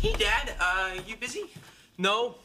Hey, Dad, uh, you busy? No,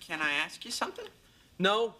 Can I ask you something? no.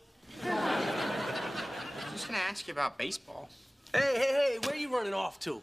I'm just gonna ask you about baseball. Hey, hey, hey, where are you running off to?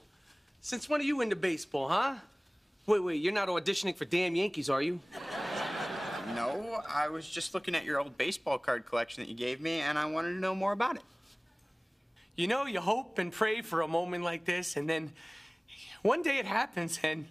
Since when are you into baseball, huh? Wait, wait, you're not auditioning for damn Yankees, are you? No, I was just looking at your old baseball card collection that you gave me, and I wanted to know more about it. You know, you hope and pray for a moment like this, and then one day it happens, and.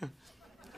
you just, just- you-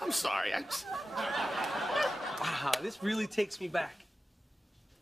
I'm sorry. I just... Wow, this really takes me back.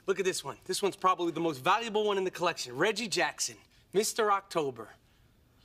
Look at this one. This one's probably the most valuable one in the collection. Reggie Jackson, Mr. October.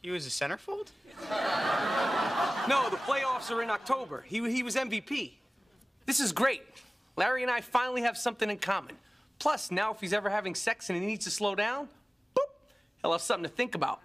He was a centerfold? No, the playoffs are in October. He, he was MVP. This is great. Larry and I finally have something in common. Plus, now if he's ever having sex and he needs to slow down, boop, he'll something to think about.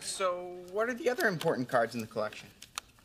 So, what are the other important cards in the collection?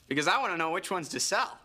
Because I want to know which ones to sell.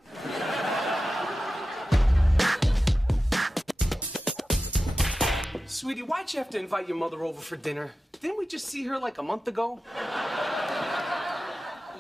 Sweetie, why'd you have to invite your mother over for dinner? Didn't we just see her like a month ago?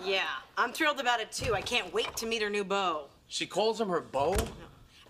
Yeah, I'm thrilled about it too. I can't wait to meet her new beau. She calls him her beau?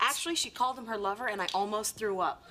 Actually, she called him her lover, and I almost threw up.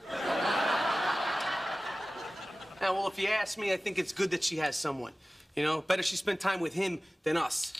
Now, well, if you ask me, I think it's good that she has someone. You know, better she spend time with him than us.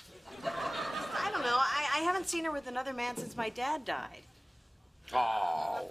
I don't know. I, I haven't seen her with another man since my dad died. Oh,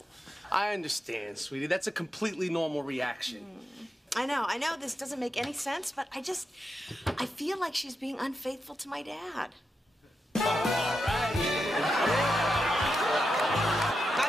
I understand, sweetie. That's a completely normal reaction. Mm. I know. I know this doesn't make any sense, but I just, I feel like she's being unfaithful to my dad. I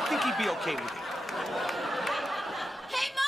think he'd be okay with it. Hey, Ma!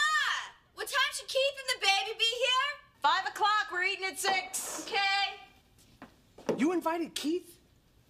What time should Keith and the baby be here? Five o'clock. We're eating at six. Okay. You invited Keith?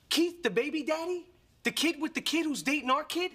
Keith, the baby daddy? The kid with the kid who's dating our kid?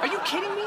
Are you kidding me?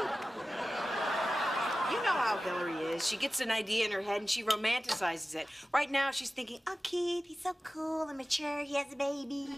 You know how Hillary is. She gets an idea in her head and she romanticizes it. Right now, she's thinking, oh, Keith, he's so cool and mature. He has a baby.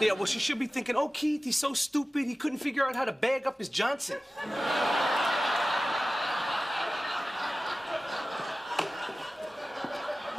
Yeah, well, she should be thinking, oh, Keith, he's so stupid, he couldn't figure out how to bag up his Johnson.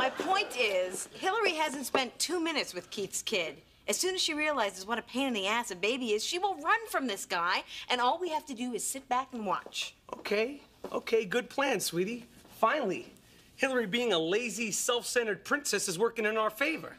My point is, Hillary hasn't spent two minutes with Keith's kid. As soon as she realizes what a pain in the ass a baby is, she will run from this guy, and all we have to do is sit back and watch. Okay, okay, good plan, sweetie. Finally, Hillary being a lazy, self centered princess is working in our favor.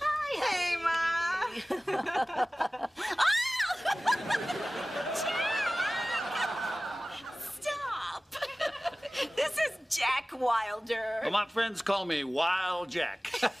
Hi, hey, Ma. Stop. this is Jack Wilder. Well, my friends call me Wild Jack.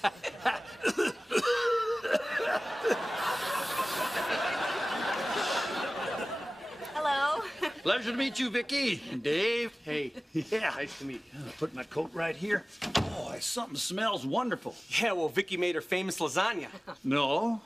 Hello. Pleasure to meet you, Vicky. And Dave. Hey, Yeah. nice to meet you. I'll put my coat right here. Oh, something smells wonderful. Yeah, well, Vicky made her famous lasagna. No,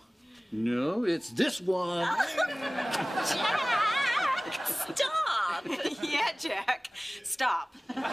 no, it's this one. Jack! Stop. yeah, Jack. Stop. well,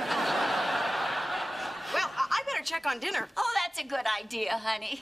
I I better check on dinner. Oh, that's a good idea, honey.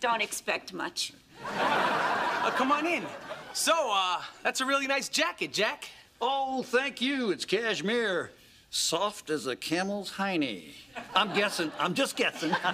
Don't expect much. Uh, come on in. So, uh, that's a really nice jacket, Jack. Oh, thank you. It's cashmere. Soft as a camel's hiney. I'm guessing. I'm just guessing.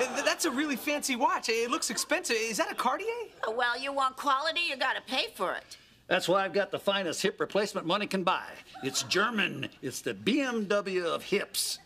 That's a really fancy watch. It looks expensive. Is that a Cartier? Well, you want quality, you gotta pay for it. That's why I've got the finest hip replacement money can buy. It's German. It's the BMW of hips.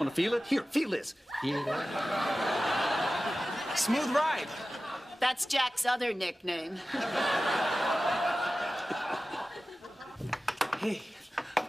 Want to feel it? Here, feel this. Feel it? Smooth ride. That's Jack's other nickname. Hey,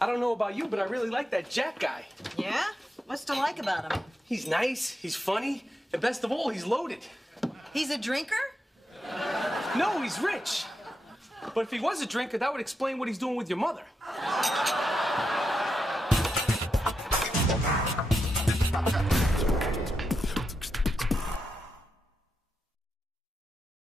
I don't know about you, but I really like that Jack guy. Yeah? What's to like about him? He's nice, he's funny, and best of all, he's loaded. He's a drinker? No, he's rich. But if he was a drinker, that would explain what he's doing with your mother.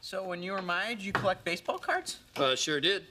So, when you were my age, you collect baseball cards? Uh, sure did.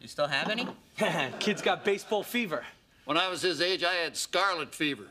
You still have any? Kid's got baseball fever. When I was his age, I had scarlet fever.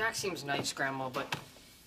Jack seems nice, Grandma, but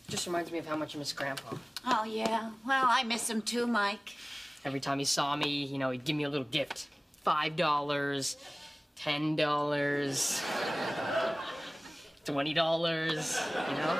just reminds me of how much I miss Grandpa. Oh, yeah. Well, I miss him too, Mike. Every time he saw me, you know, he'd give me a little gift. Five dollars, ten dollars, twenty dollars, you know?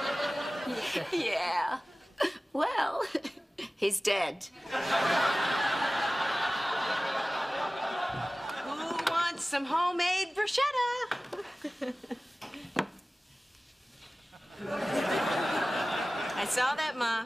Yeah. Well, he's dead. Who wants some homemade bruschetta? I saw that, Ma.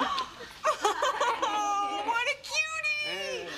Oh, what a cutie!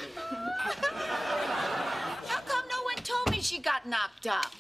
How come no one told me she got knocked up?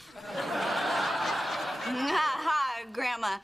Hi, Grandma.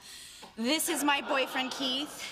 This is my boyfriend Keith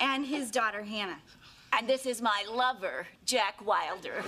and his daughter Hannah. And this is my lover, Jack Wilder.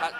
Uh,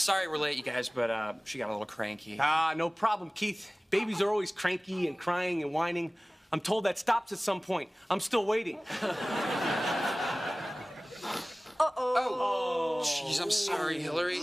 Sorry we're late, you guys, but uh, she got a little cranky. Ah, no problem, Keith. Babies are always cranky and crying and whining. I'm told that stops at some point. I'm still waiting. Uh-oh. Oh, jeez, I'm sorry, Hillary.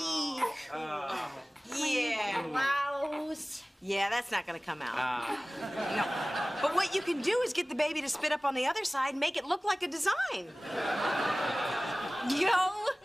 Yeah. Gross. Yeah, that's not gonna come out. No. But what you can do is get the baby to spit up on the other side and make it look like a design. Yo, who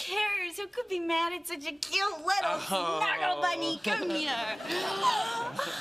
cares? Who could be mad at such a cute little uh-huh. snuggle bunny? Come here.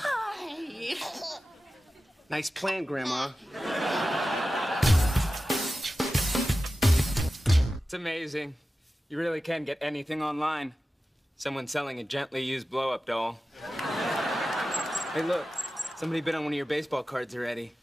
Hi. Nice plan, Grandma. It's amazing. You really can get anything online. Someone selling a gently used blow up doll. hey, look. Somebody bid on one of your baseball cards already.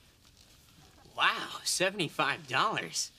Wow, $75.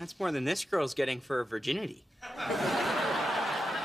That's more than this girl's getting for her virginity.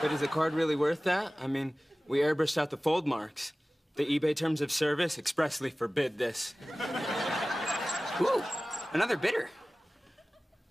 But is the card really worth that? I mean, we airbrushed out the fold marks. The eBay terms of service expressly forbid this. Ooh, another bidder.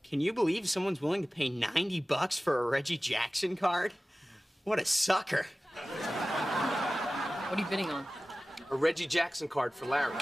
Can you believe someone's willing to pay 90 bucks for a Reggie Jackson card? What a sucker. What are you bidding on? A Reggie Jackson card for Larry.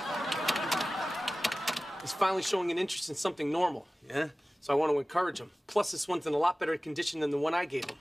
He's finally showing an interest in something normal, yeah? So I want to encourage him. Plus, this one's in a lot better condition than the one I gave him.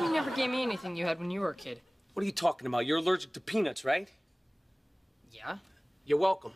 You never gave me anything you had when you were a kid. What are you talking about? You're allergic to peanuts, right? Yeah? You're welcome.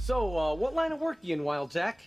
So, uh, what line of work are you in, Wild Jack?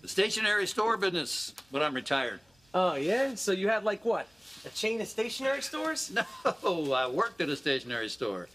The stationery store business, but I'm retired. Oh, yeah? So you had, like, what? A chain of stationery stores? No, I worked at a stationery store.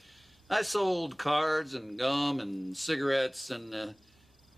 I sold cards and gum and cigarettes and uh,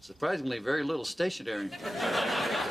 surprisingly very little stationery.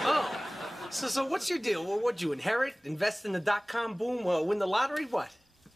Oh. So, so what's your deal? Well, what'd you inherit? Invest in the dot-com boom? Uh, win the lottery? What?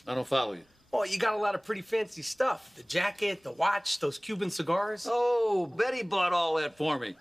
I don't follow you. Oh, you got a lot of pretty fancy stuff. The jacket, the watch, those Cuban cigars. Oh, Betty bought all that for me.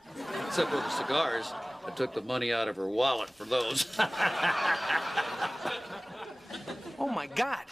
Except for the cigars. I took the money out of her wallet for those. Oh, my God.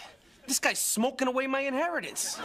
This guy's smoking away my inheritance.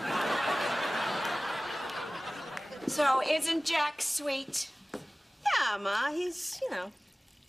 So, isn't Jack sweet? Yeah, Ma, he's, you know.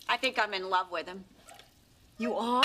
I think I'm in love with him. You are?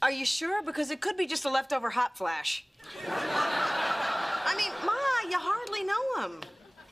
Are you sure? Because it could be just a leftover hot flash. I mean, Ma, you hardly know him.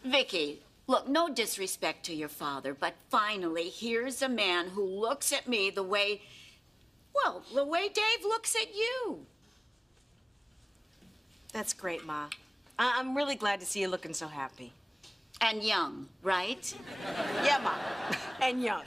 Vicky, look, no disrespect to your father, but finally, here's a man who looks at me the way, well, the way Dave looks at you. That's great, Ma. I- I'm really glad to see you looking so happy. And young, right? Yeah, Ma. And young.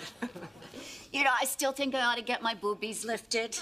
You know, I still think I ought to get my boobies lifted.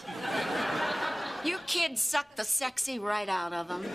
You kids suck the sexy right out of them.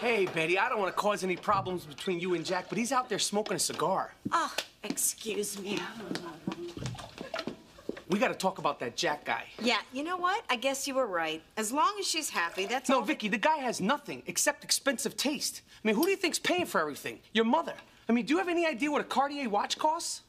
Hey, Betty, I don't want to cause any problems between you and Jack, but he's out there smoking a cigar. Oh, excuse me. We got to talk about that Jack guy. Yeah, you know what? I guess you were right. As long as she's happy, that's No, all. Vicky, the guy has nothing except expensive taste. I mean, who do you think's paying for everything? Your mother. I mean, do you have any idea what a Cartier watch costs?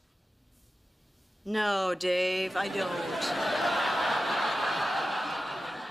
No, Dave, I don't.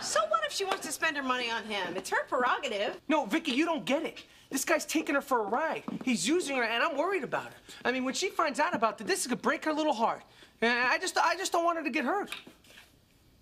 So what if she wants to spend her money on him? It's her prerogative. No, Vicky, you don't get it. This guy's taking her for a ride. He's using her, and I'm worried about her. I mean, when she finds out about this, this is gonna break her little heart. I just, I just don't want her to get hurt.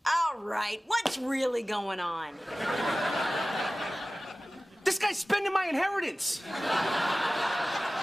All right, what's really going on? This guy's spending my inheritance.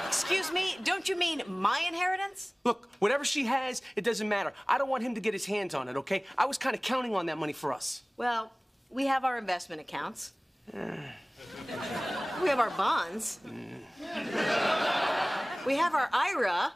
Excuse me, don't you mean my inheritance? Look, whatever she has, it doesn't matter. I don't want him to get his hands on it, okay? I was kind of counting on that money for us. Well, we have our investment accounts. We have our bonds. Mm. We have our IRA.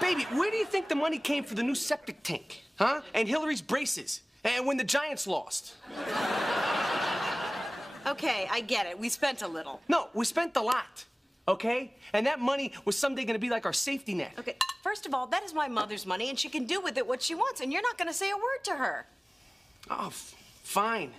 Baby, where do you think the money came for the new septic tank? Huh? And Hillary's braces? And when the Giants lost? Okay, I get it. We spent a little. No, we spent a lot, okay? And that money was someday gonna be like our safety net. Okay, first of all, that is my mother's money, and she can do with it what she wants, and you're not gonna say a word to her. Oh, fine.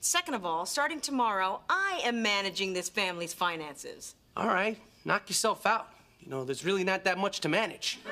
Second of all, starting tomorrow, I am managing this family's finances. All right, knock yourself out. You know, there's really not that much to manage.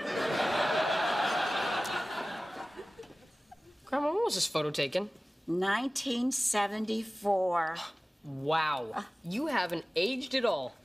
Grandma, when was this photo taken? 1974. Wow. You haven't aged at all.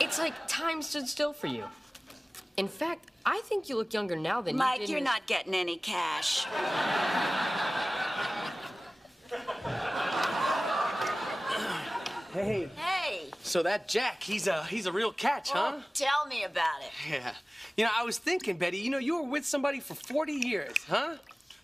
It's like time stood still for you. In fact, I think you look younger now than you did. Mike, you're not getting any cash. Hey. Hey, So that Jack, he's a he's a real catch, huh? oh, tell me about it. Yeah. You know, I was thinking, Betty, you know, you were with somebody for 40 years, huh?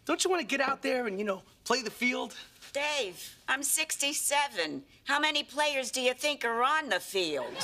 Don't you want to get out there and, you know, play the field? Dave, I'm 67. How many players do you think are on the field?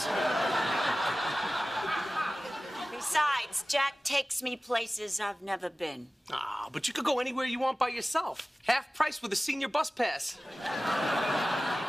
Besides, Jack takes me places I've never been. Ah, but you could go anywhere you want by yourself. Half price with a senior bus pass.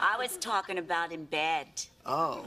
I was talking about in bed. Oh.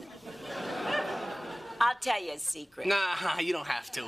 I'll tell you a secret. Nah, you don't have to.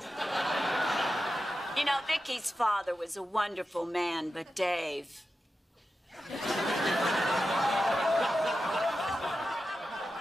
You know, Vicky's father was a wonderful man, but Dave.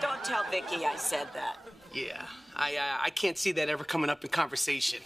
Don't tell Vicky I said that. Yeah, I uh, I can't see that ever coming up in conversation.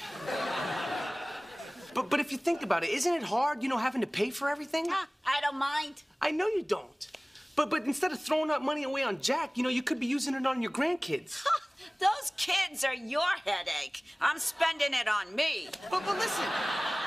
But but if you think about it, isn't it hard, you know, having to pay for everything? Ah, I don't mind. I know you don't. But but instead of throwing that money away on Jack, you know, you could be using it on your grandkids. Those kids are your headache. I'm spending it on me. But, but listen,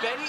Betty,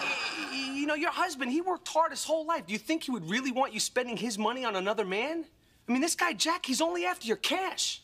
you know, your husband, he worked hard his whole life. Do you think he would really want you spending his money on another man? I mean, this guy, Jack, he's only after your cash.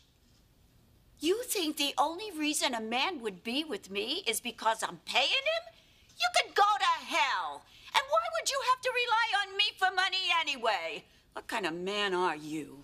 You think the only reason a man would be with me is because I'm paying him? You could go to hell. And why would you have to rely on me for money anyway? What kind of man are you?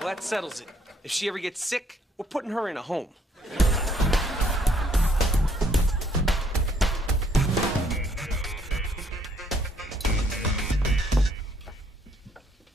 Well, that settles it. If she ever gets sick, we're putting her in a home.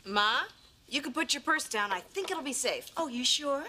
Ma, you can put your purse down. I think it'll be safe. Oh, you sure?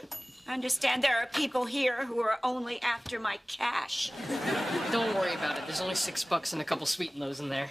I understand there are people here who are only after my cash. Don't worry about it. There's only six bucks and a couple Sweet'N Lows in there.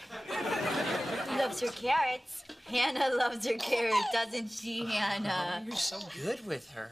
Loves her carrots. Hannah loves her carrots, doesn't she, Hannah? Oh, you're so good with her.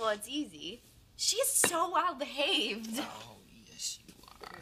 Well, it's easy. She's so well behaved. Oh, yes, you are.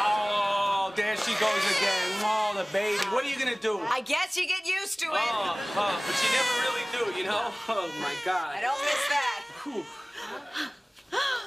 Oh, there she goes again. Oh, the baby. What are you gonna do? I guess you get used to it. Oh, oh, but you never really do, you know? Oh, my God. I don't miss that. Whew.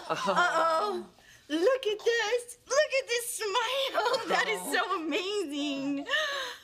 Uh-oh. Look at this. Look at this smile. That is so amazing.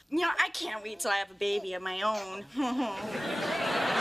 You know, I can't wait till I have a baby of my own.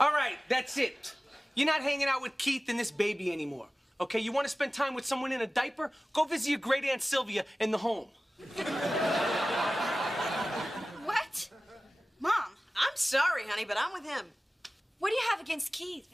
All right, that's it. You're not hanging out with Keith and this baby anymore. Okay, you want to spend time with someone in a diaper? Go visit your great aunt Sylvia in the home. what? Mom, I'm sorry, honey, but I'm with him. what do you have against Keith?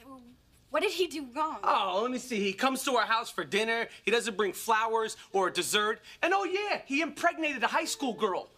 What did he do wrong? Oh, let me see. He comes to our house for dinner. He doesn't bring flowers or dessert. And oh, yeah, he impregnated a high school girl.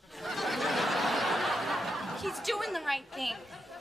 He's doing the right thing.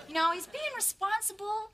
You know, he's being responsible.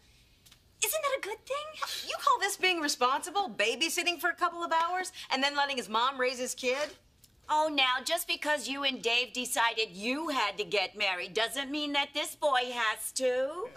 Isn't that a good thing? You call this being responsible? Babysitting for a couple of hours and then letting his mom raise his kid? Oh, now, just because you and Dave decided you had to get married doesn't mean that this boy has to.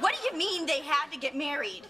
What do you mean they had to get married?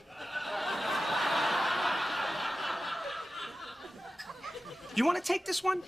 You want to take this one?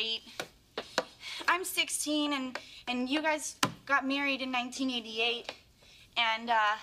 Wait. I'm 16 and and you guys got married in 1988. And uh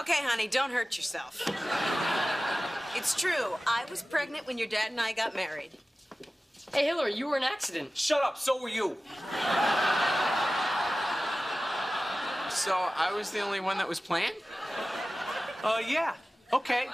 Okay, honey, don't hurt yourself. It's true. I was pregnant when your dad and I got married. Hey, Hillary, you were an accident. Shut up, so were you. So I was the only one that was planned? Uh, yeah. Okay.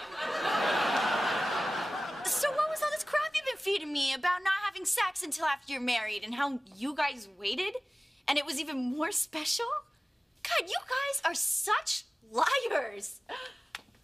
so what was all this crap you've been feeding me about not having sex until after you're married and how you guys waited and it was even more special? God, you guys are such liars.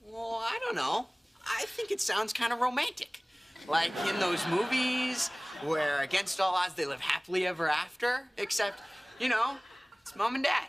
Well, I don't know. I think it sounds kind of romantic. Like in those movies where, against all odds, they live happily ever after, except, you know, it's mom and dad.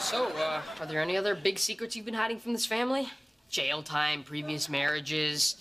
So, uh, are there any other big secrets you've been hiding from this family? Jail time, previous marriages.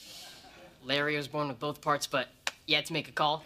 Larry was born with both parts, but you had to make a call.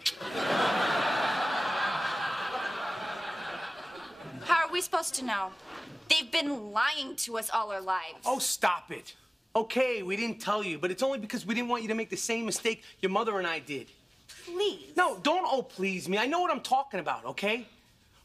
How are we supposed to know? They've been lying to us all our lives. Oh, stop it. Okay, we didn't tell you, but it's only because we didn't want you to make the same mistake your mother and I did. Please. No, don't oh please me. I know what I'm talking about, okay?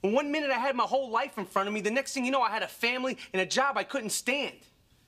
When one minute I had my whole life in front of me, the next thing you know, I had a family and a job I couldn't stand.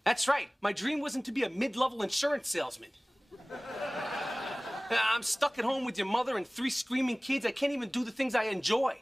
That's right. My dream wasn't to be a mid-level insurance salesman. I'm stuck at home with your mother and three screaming kids. I can't even do the things I enjoy.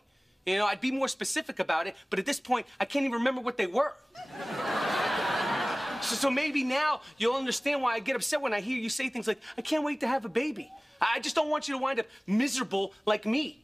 You know, I'd be more specific about it, but at this point, I can't even remember what they were. so, so maybe now you'll understand why I get upset when I hear you say things like, I can't wait to have a baby. I just don't want you to wind up miserable like me.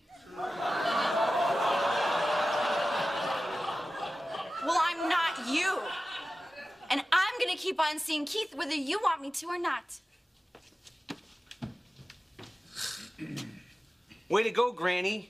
Well, I'm not you. And I'm gonna keep on seeing Keith whether you want me to or not. Way to go, Granny.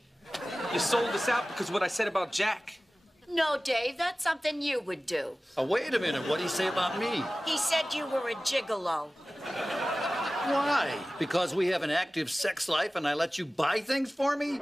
You sold us out because of what I said about Jack. No, Dave, that's something you would do. Uh, wait a minute, what do you say about me? He said you were a gigolo. Why? Because we have an active sex life and I let you buy things for me?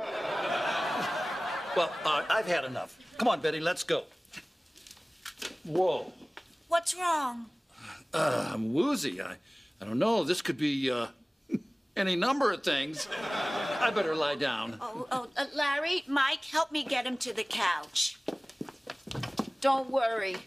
well, uh, I've had enough. Come on, Betty, let's go. Whoa. What's wrong? Uh, I'm woozy. I, I don't know. This could be uh, any number of things. I better lie down. Oh, oh, uh, Larry, Mike, help me get him to the couch. Don't worry.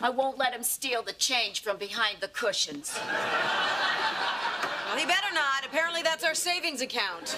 I won't let him steal the change from behind the cushions. Well, he better not. Apparently, that's our savings account.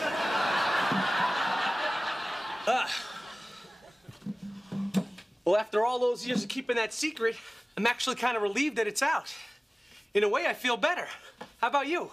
Well, after all those years of keeping that secret, I'm actually kind of relieved that it's out. In a way, I feel better. How about you?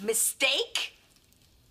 Mistake?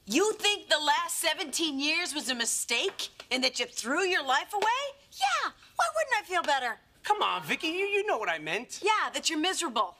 You think the last 17 years was a mistake and that you threw your life away? Yeah. Why wouldn't I feel better? Come on, Vicky, you, you know what I meant. Yeah, that you're miserable.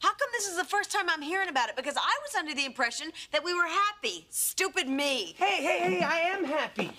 How come this is the first time I'm hearing about it? Because I was under the impression that we were happy. Stupid me. Hey, hey, hey, I am happy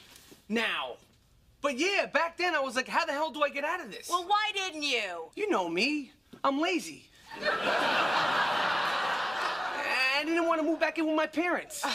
now. But yeah, back then I was like, how the hell do I get out of this? Well, why didn't you? you know me. I'm lazy. I didn't want to move back in with my parents.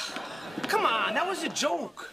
Come on, that was a joke.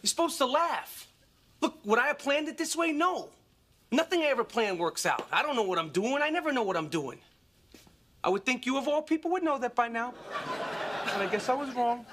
You're supposed to laugh. Look, would I have planned it this way? No. Nothing I ever plan works out. I don't know what I'm doing. I never know what I'm doing. I would think you, of all people, would know that by now. And I guess I was wrong.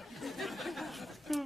Hmm.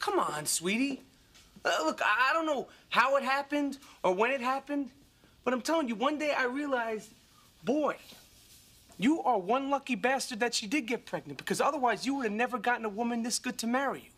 Come on, sweetie. Uh, look, I I don't know how it happened or when it happened, but I'm telling you, one day I realized, boy, you are one lucky bastard that she did get pregnant because otherwise you would have never gotten a woman this good to marry you.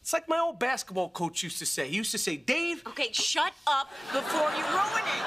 It's like my old basketball coach used to say. He used to say, Dave, Okay, shut up before you ruin it.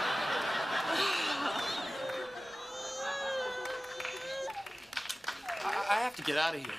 I, I have to get out of here.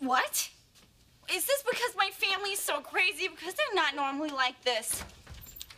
What? Is this because my family's so crazy? Because they're not normally like this.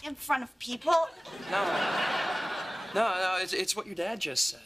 In front of people? No. No, no, it's, it's what your dad just said.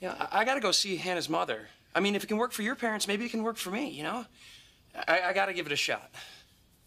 Yeah, I, I gotta go see Hannah's mother. I mean, if it can work for your parents, maybe it can work for me, you know? I, I gotta give it a shot.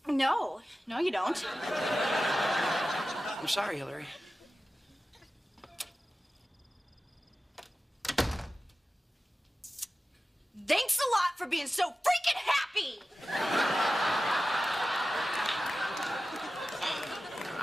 No. No, you don't. I'm sorry, Hillary. Thanks a lot for being so freaking happy.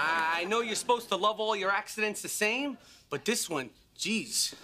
I know you're supposed to love all your accidents the same, but this one, geez.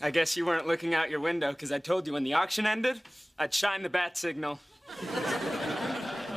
I guess you weren't looking out your window because I told you when the auction ended, I'd shine the bat signal.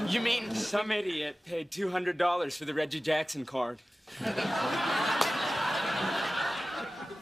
You mean Some idiot paid $200 for the Reggie Jackson card.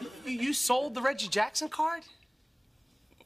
you, you sold the Reggie Jackson card?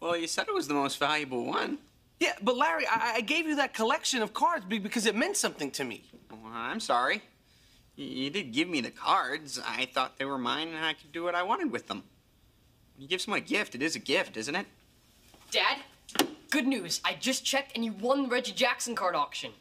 Well, you said it was the most valuable one. Yeah, but Larry, I, I gave you that collection of cards because it meant something to me. Well, I'm sorry. You did give me the cards. I thought they were mine and I could do what I wanted with them. You give someone a gift, it is a gift, isn't it? Dad, good news. I just checked and you won the Reggie Jackson card auction.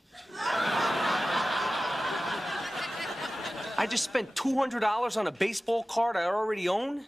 I just spent $200 on a baseball card I already own.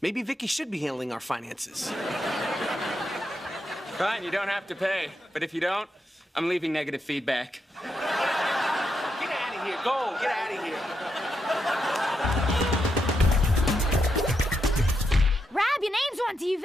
Maybe Vicky should be handling our finances. Fine, you don't have to pay. But if you don't, I'm leaving negative feedback. Get out of here. Go. Get out of here. Rab, your name's on TV.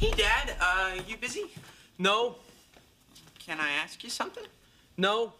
Hey, Dad, uh, you busy? No, Can I ask you something? no.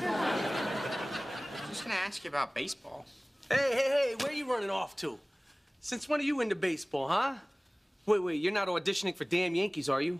I'm just gonna ask you about baseball. Hey, hey, hey, where are you running off to? Since when are you into baseball, huh? Wait, wait, you're not auditioning for damn Yankees, are you?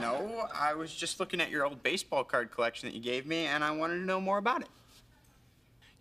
No, I was just looking at your old baseball card collection that you gave me, and I wanted to know more about it.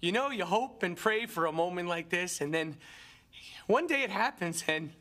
You know, you hope and pray for a moment like this, and then one day it happens, and. you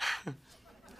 just, just- you-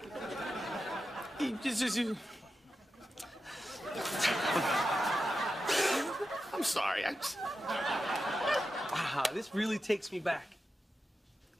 I'm sorry. I'm just... Wow, this really takes me back.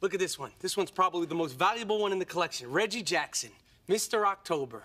Look at this one. This one's probably the most valuable one in the collection. Reggie Jackson, Mr. October.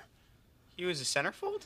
He was a centerfold?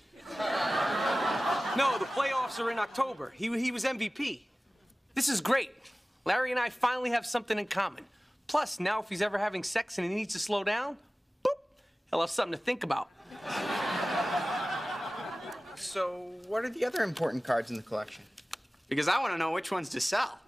No, the playoffs are in October. He, he was MVP. This is great. Larry and I finally have something in common. Plus, now if he's ever having sex and he needs to slow down, he'll have something to think about. So, what are the other important cards in the collection? Because I want to know which ones to sell.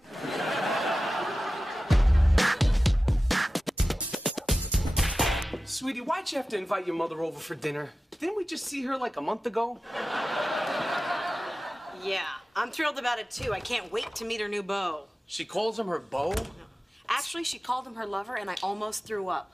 Sweetie, why'd you have to invite your mother over for dinner? Didn't we just see her like a month ago? Yeah, I'm thrilled about it too. I can't wait to meet her new beau. She calls him her beau? Actually, she called him her lover, and I almost threw up.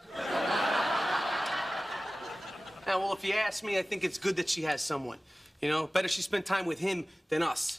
Yeah, well, if you ask me, I think it's good that she has someone. You know, better she spend time with him than us.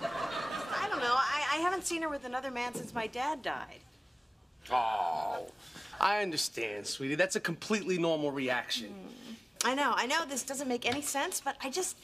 I don't know. I, I haven't seen her with another man since my dad died. Oh, I understand, sweetie. That's a completely normal reaction. Mm. I know, I know this doesn't make any sense, but I just,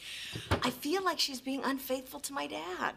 I feel like she's being unfaithful to my dad.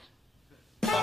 I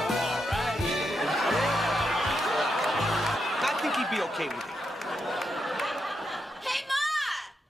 think he'd be okay with it. Hey, Ma!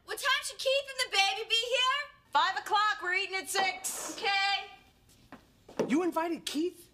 What time should Keith and the baby be here? Five o'clock, we're eating at six. Okay. You invited Keith?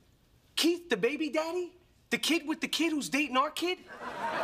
Keith, the baby daddy? The kid with the kid who's dating our kid?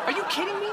Are you kidding me?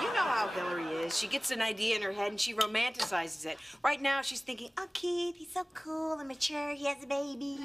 You know how Hillary is. She gets an idea in her head and she romanticizes it. Right now, she's thinking, oh, Keith, he's so cool and mature. He has a baby.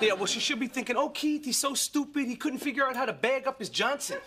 Yeah, well, she should be thinking, oh, Keith, he's so stupid, he couldn't figure out how to bag up his Johnson.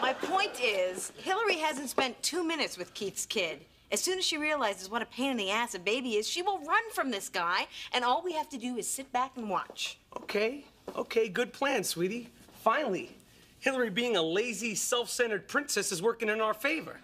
My point is, Hillary hasn't spent two minutes with Keith's kid. As soon as she realizes what a pain in the ass a baby is, she will run from this guy, and all we have to do is sit back and watch. Okay, okay, good plan, sweetie. Finally, Hillary being a lazy, self centered princess is working in our favor.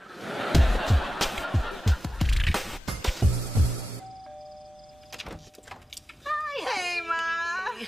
Hey, Ma.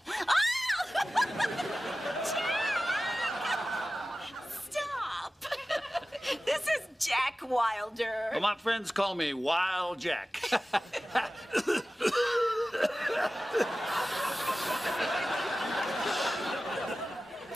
Stop! this is Jack Wilder. Well, my friends call me Wild Jack.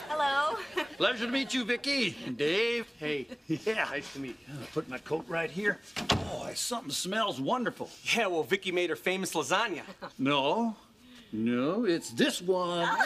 Hello. Pleasure to meet you, Vicky. And Dave. Hey, Yeah. nice to meet you. I'll put my coat right here. Boy, something smells wonderful. Yeah, well, Vicky made her famous lasagna. No, no, it's this one.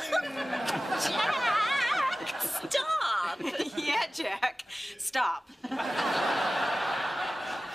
Jack, stop. yeah, Jack. Stop. well,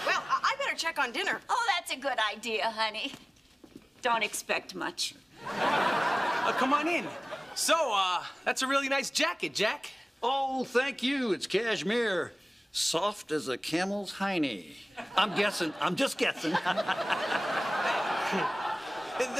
I I better check on dinner. Oh, that's a good idea, honey. Don't expect much. Uh, come on in. So, uh, that's a really nice jacket, Jack. Oh, thank you. It's cashmere. Soft as a camel's hiney. I'm guessing. I'm just guessing.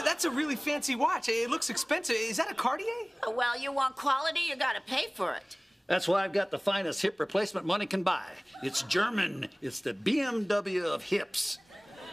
That's a really fancy watch. It looks expensive. Is that a Cartier? Well, you want quality, you gotta pay for it. That's why I've got the finest hip replacement money can buy. It's German. It's the BMW of hips.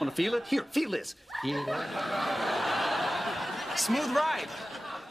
Want to feel it? Here, feel this. Feel it? Smooth ride.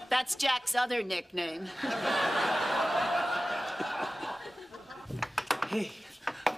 That's Jack's other nickname. Hey,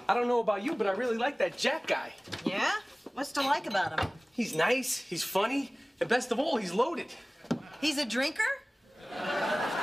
I don't know about you, but I really like that Jack guy. Yeah? What's to like about him? He's nice, he's funny, and best of all, he's loaded. He's a drinker?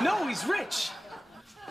No, he's rich.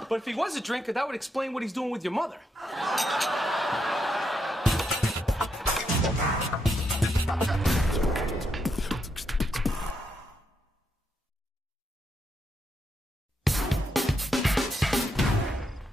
But if he was a drinker, that would explain what he's doing with your mother.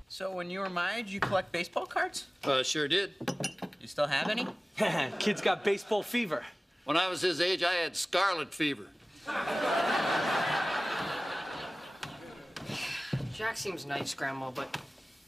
So when you were my age, you collect baseball cards? Uh, sure did. You still have any? Kid's got baseball fever. When I was his age, I had scarlet fever. Jack seems nice, Grandma, but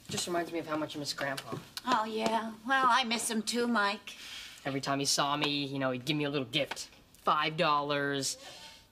just reminds me of how much I miss Grandpa. Oh, yeah. Well, I miss him too, Mike. Every time he saw me, you know, he'd give me a little gift. Five dollars,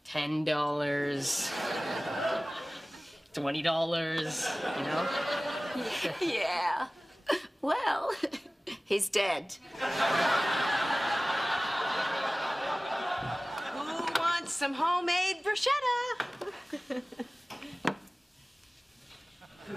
ten dollars, twenty dollars, you know? Yeah. Well, he's dead. Who wants some homemade bruschetta?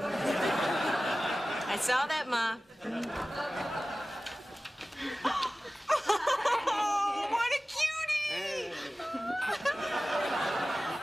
I saw that, Ma. oh, what a cutie!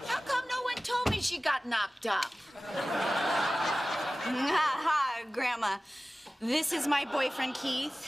How come no one told me she got knocked up? Ha ha, Grandma. This is my boyfriend Keith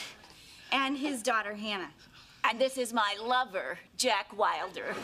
and his daughter Hannah. And this is my lover, Jack Wilder.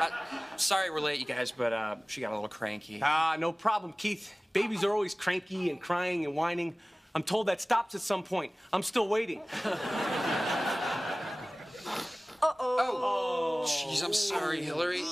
Uh, sorry we're late, you guys, but uh, she got a little cranky. Ah, no problem, Keith. Babies are always cranky and crying and whining. I'm told that stops at some point. I'm still waiting. Uh-oh. Oh, jeez, I'm sorry, Hillary.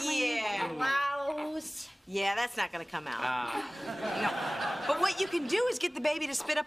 Yeah. Mouse. Yeah, that's not gonna come out. No. But what you can do is get the baby to spit up.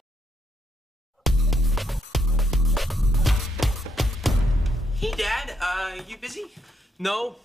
Hey, Dad, uh, you busy? No,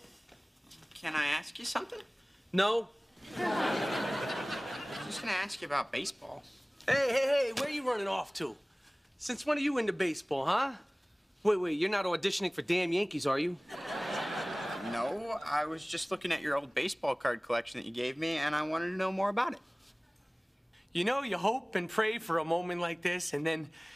Can I ask you something? no. I'm just gonna ask you about baseball. Hey, hey, hey, where are you running off to? Since when are you into baseball, huh? Wait, wait, you're not auditioning for damn Yankees, are you? No, I was just looking at your old baseball card collection that you gave me, and I wanted to know more about it. You know, you hope and pray for a moment like this, and then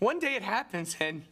one day it happens, and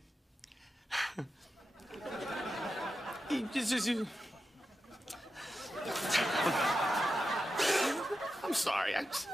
you just, just you... I'm sorry. I just...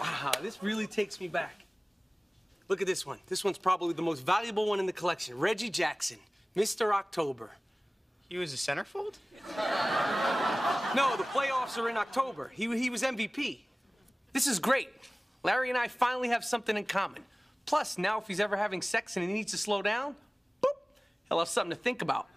Wow, this really takes me back. Look at this one. This one's probably the most valuable one in the collection. Reggie Jackson, Mr. October. He was a centerfold? No, the playoffs are in October. He, he was MVP. This is great. Larry and I finally have something in common. Plus, now if he's ever having sex and he needs to slow down, he'll have something to think about.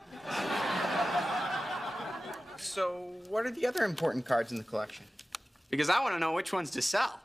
So, what are the other important cards in the collection? Because I want to know which ones to sell.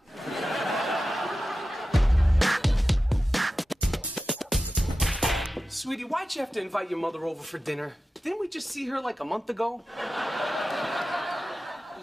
Sweetie, why'd you have to invite your mother over for dinner? Didn't we just see her like a month ago?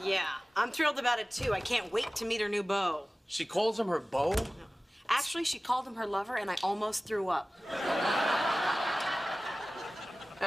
Yeah, I'm thrilled about it too. I can't wait to meet her new beau. She calls him her beau? No. Actually, she called him her lover, and I almost threw up.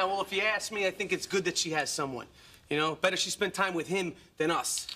Yeah, well, if you ask me, I think it's good that she has someone. You know, better she spend time with him than us.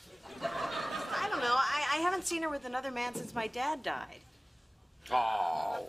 I don't know. I, I haven't seen her with another man since my dad died. Oh,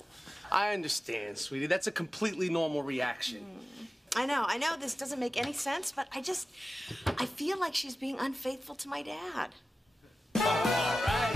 I understand, sweetie. That's a completely normal reaction. I know. I know this doesn't make any sense, but I just, I feel like she's being unfaithful to my dad. All right.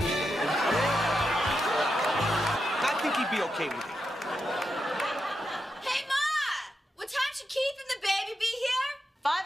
I think he'd be okay with it. Hey, Ma! What time should Keith and the baby be here? Five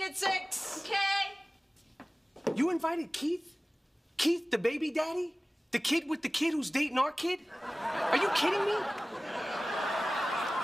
o'clock, at six. Okay. You invited Keith? Keith, the baby daddy? The kid with the kid who's dating our kid? Are you kidding me?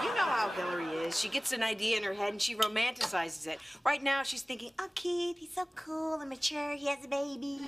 You know how Hillary is. She gets an idea in her head and she romanticizes it. Right now, she's thinking, oh, Keith, he's so cool and mature. He has a baby.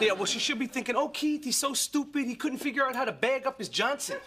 Yeah, well, she should be thinking, oh, Keith, he's so stupid, he couldn't figure out how to bag up his Johnson.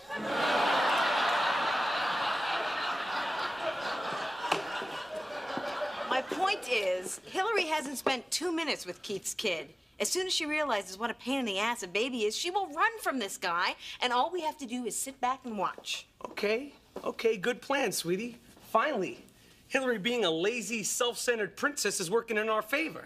My is, Hillary hasn't spent two minutes with Keith's kid. As soon as she realizes what a pain in the ass a baby is, she will run from this guy, and all we have to do is sit back and watch. Okay, okay, good plan, sweetie. Finally, Hillary being a lazy, self-centered princess is working in our favor.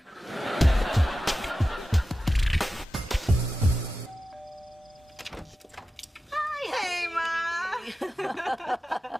Hi, Hey, Ma.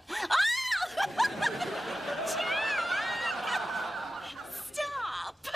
Stop.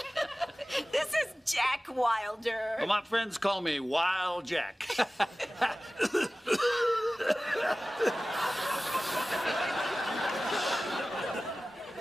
this is Jack Wilder. Well, my friends call me Wild Jack.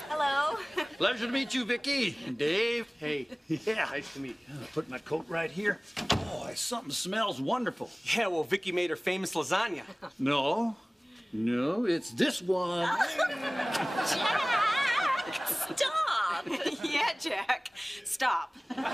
Hello. Pleasure to meet you, Vicky. And Dave. Hey, Yeah. nice to meet you. Put my coat right here. Oh, something smells wonderful. Yeah, well, Vicky made her famous lasagna. No, no, it's this one. Jack, stop. yeah, Jack. Stop. well,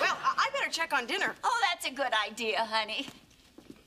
I I better check on dinner. Oh, that's a good idea, honey.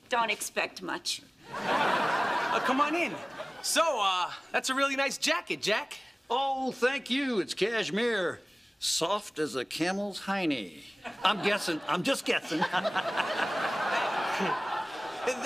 Don't expect much. Uh, come on in. So, uh, that's a really nice jacket, Jack. Oh, thank you. It's cashmere. Soft as a camel's hiney. I'm guessing. I'm just guessing.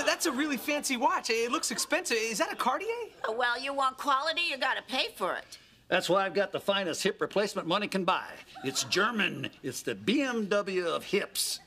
That's a really fancy watch. It looks expensive. Is that a Cartier? Well, you want quality, you gotta pay for it. That's why I've got the finest hip replacement money can buy. It's German. It's the BMW of hips.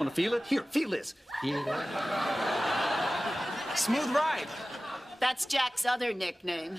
Want to feel it? Here, feel this. Feel that? Smooth ride. That's Jack's other nickname.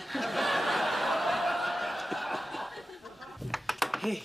Hey,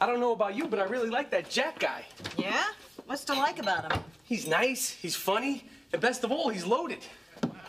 I don't know about you, but I really like that Jack guy. Yeah? What's to like about him? He's nice, he's funny, and best of all, he's loaded.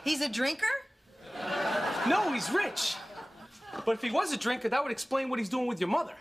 He's a drinker? No, he's rich. But if he was a drinker, that would explain what he's doing with your mother.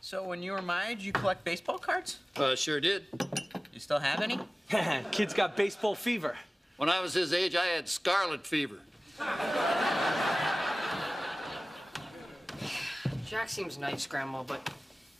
So when you were my age, you collect baseball cards? Uh, sure did. You still have any? Kid's got baseball fever. When I was his age, I had scarlet fever. Jack seems nice, Grandma, but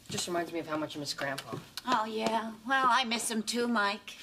just reminds me of how much I miss Grandpa. Oh, yeah. Well, I miss him too, Mike.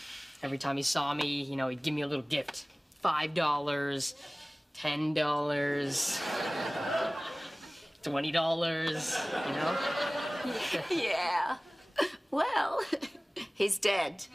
Every time he saw me, you know, he'd give me a little gift. Five dollars, ten dollars, twenty dollars, you know? Yeah. Well, he's dead.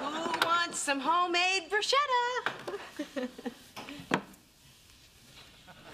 Who wants some homemade bruschetta?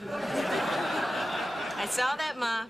I saw that, Ma.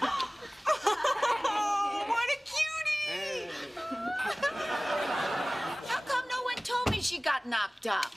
oh, what a cutie! How come no one told me she got knocked up?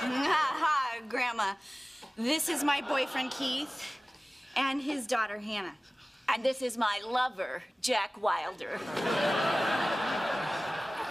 Ha ha, Grandma. This is my boyfriend Keith and his daughter Hannah. And this is my lover, Jack Wilder.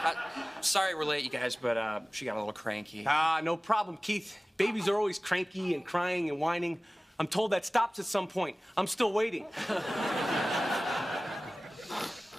Uh, sorry we're late, you guys, but uh, she got a little cranky. Ah, no problem, Keith. Babies are always cranky and crying and whining. I'm told that stops at some point. I'm still waiting.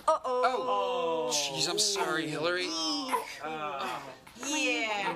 Uh-oh. Oh, jeez, I'm sorry, Hillary. Yeah.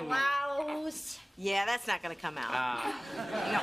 Gross. Yeah, that's not gonna come out. No.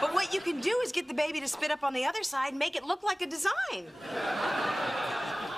But what you can do is get the baby to spit up on the other side and make it look like a design.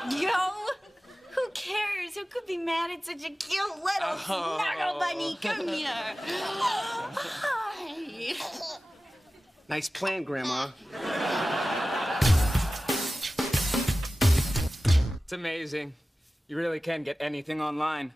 Yo, who cares? Who could be mad at such a cute little oh. snuggle bunny? Come here. Hi. Nice plan, Grandma. It's amazing. You really can get anything online.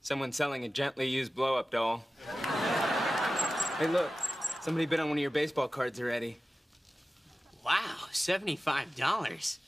Someone selling a gently used blow up doll. hey, look. Somebody bid on one of your baseball cards already. Wow, $75.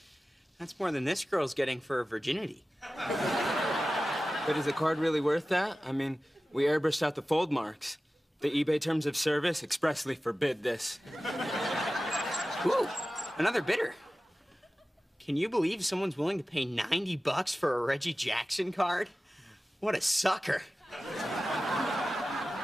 That's more than this girl's getting for her virginity. But is the card really worth that? I mean, we airbrushed out the fold marks. The eBay terms of service expressly forbid this. Ooh, another bidder. Can you believe someone's willing to pay 90 bucks for a Reggie Jackson card? What a sucker.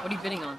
What are you bidding on?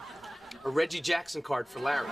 A Reggie Jackson card for Larry.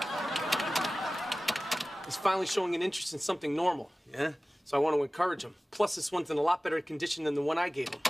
He's finally showing an interest in something normal, yeah? So I want to encourage him. Plus, this one's in a lot better condition than the one I gave him.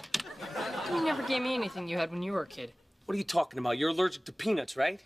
You never gave me anything you had when you were a kid. What are you talking about? You're allergic to peanuts, right?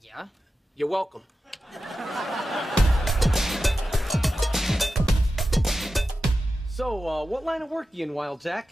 Yeah? You're welcome. So, uh, what line of work are you in, Wild Jack?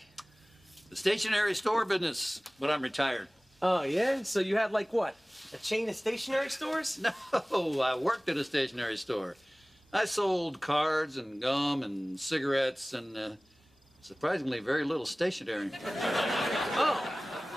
The stationery store business, but I'm retired. Oh, yeah? So you had, like, what? A chain of stationery stores? No, I worked at a stationery store. I sold cards and gum and cigarettes and uh, surprisingly very little stationery. Oh.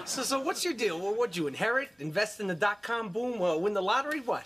So, so what's your deal? Well, what'd you inherit? Invest in the dot-com boom? Uh, win the lottery? What?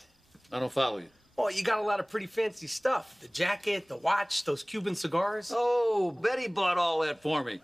I don't follow you. Oh, you got a lot of pretty fancy stuff. The jacket, the watch, those Cuban cigars. Oh, Betty bought all that for me.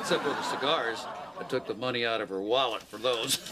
Except for the cigars. I took the money out of her wallet for those.